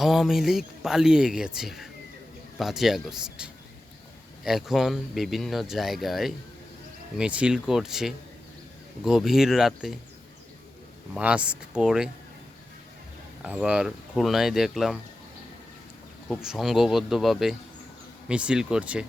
আওয়ামী লীগ পালিয়ে গেছে পাঁচই আগস্ট। এখন বিভিন্ন জায়গায় মিছিল করছে, গভীর রাতে মাস্ক পরে। আবার খুলনায় দেখলাম খুব সংঘবদ্ধভাবে মিছিল করছে।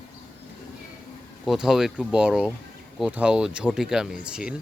কোথাও একটু বড়, কোথাও ঝটিকা মিছিল।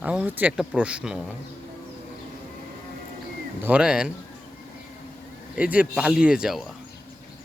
আমার হচ্ছে একটা প্রশ্ন ধরেন, এই যে পালিয়ে যাওয়া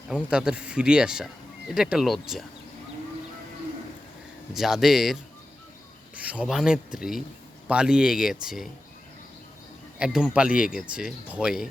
এবং তাদের ফিরে আসা, এটা একটা লজ্জা। যাদের সভানেত্রী পালিয়ে গেছে, একদম পালিয়ে গেছে ভয়ে,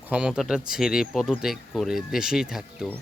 ক্ষমতাটা ছেড়ে পদত্যাগ করে দেশেই থাকতো,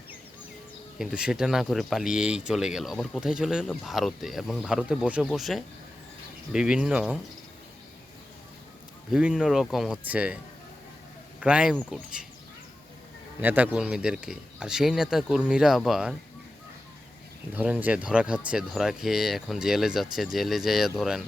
কিন্তু সেটা না করে পালিয়েই চলে গেল। আবার কোথায় চলে গেল? ভারতে। এবং ভারতে বসে বসে বিভিন্ন বিভিন্ন রকম হচ্ছে ক্রাইম করছে নেতাকর্মীদেরকে। আর সেই নেতাকর্মীরা আবার ধরেন যে ধরা খাচ্ছে, ধরা খেয়ে এখন জেলে যাচ্ছে, জেলে যাইয়া ধরেন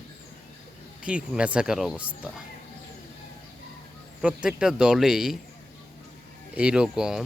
কি মেসাকার অবস্থা। প্রত্যেকটা দলেই এইরকম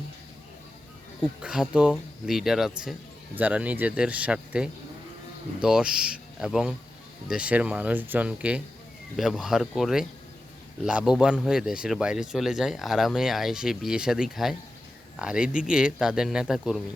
কুখ্যাত লিডার আছে যারা নিজেদের স্বার্থে দশ এবং দেশের মানুষজনকে ব্যবহার করে লাভবান হয়ে দেশের বাইরে চলে যায়, আরামে আয়েসে বিয়ে শাদি খায়। আর এদিকে তাদের নেতাকর্মী,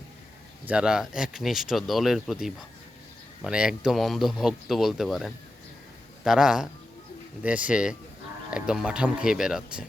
যারা একনিষ্ঠ দলের প্রতি মানে একদম অন্ধভক্ত বলতে পারেন, তারা দেশে একদম মাঠাম খেয়ে বেড়াচ্ছে।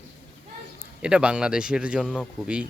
এটা বাংলাদেশের জন্য খুবই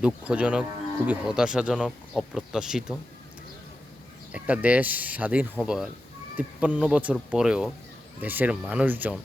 দুঃখজনক, খুবই হতাশাজনক, অপ্রত্যাশিত। একটা দেশ স্বাধীন হবার তিপ্পান্ন বছর পরেও দেশের মানুষজন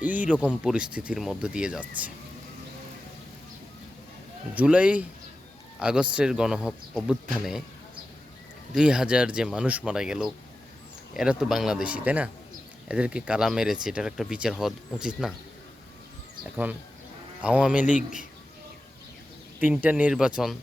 এই রকম পরিস্থিতির মধ্য দিয়ে যাচ্ছে। জুলাই আগস্টের গণহক অভ্যুত্থানে দুই হাজার যে মানুষ মারা গেল, এরা তো বাংলাদেশি, তাই না? এদেরকে কারা মেরেছে, এটার একটা বিচার হওয়া উচিত না। এখন আওয়ামী লীগ তিনটা নির্বাচন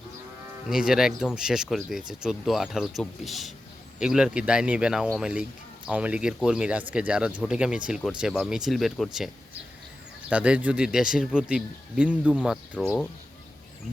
নিজেরা একদম শেষ করে দিয়েছে, চোদ্দ, আঠারো, চব্বিশ। এগুলার কি দায় নেবেন আওয়ামী লীগ? আওয়ামী লীগের কর্মীরা আজকে যারা ঝটিকা মিছিল করছে বা মিছিল বের করছে, তাদের যদি দেশের প্রতি বিন্দু মাত্র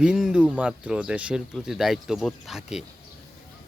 বিন্দু মাত্র দেশের প্রতি দায়িত্ববোধ থাকে,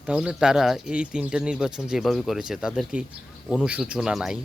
তাহলে তারা এই তিনটা নির্বাচন যেভাবে করেছে, তাদের কি অনুশোচনা নাই?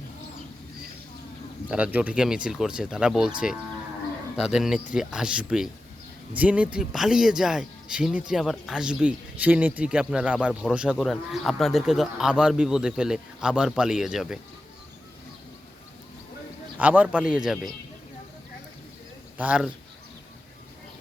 তারা জটিকা মিছিল করছে, তারা বলছে তাদের নেত্রী আসবে। যে নেত্রী পালিয়ে যায়, সেই নেত্রী আবার আসবেই। সেই নেত্রীকে আপনারা আবার ভরসা করেন, আপনাদেরকে তো আবার বিপদে ফেলে আবার পালিয়ে যাবে। আবার পালিয়ে যাবে। তার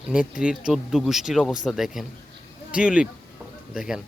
নেত্রীর চোদ্দ গোষ্ঠীর অবস্থা দেখেন। টিউলিপ, দেখেন,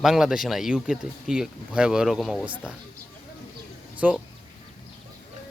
বাংলাদেশে না, ইউকেতে কি ভয়াবহ রকম অবস্থা। সো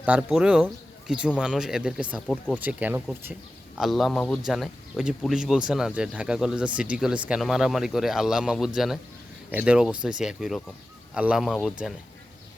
তারপরেও কিছু মানুষ এদেরকে সাপোর্ট করছে, কেন করছে? আল্লাহ মাহবুদ জানে। ওই যে পুলিশ বলছে না যে ঢাকা কলেজ আর সিটি কলেজ কেন মারামারি করে, আল্লাহ মাহবুদ জানে। এদের অবস্থা হয়েছে একই রকম। আল্লাহ মাহবুদ জানে।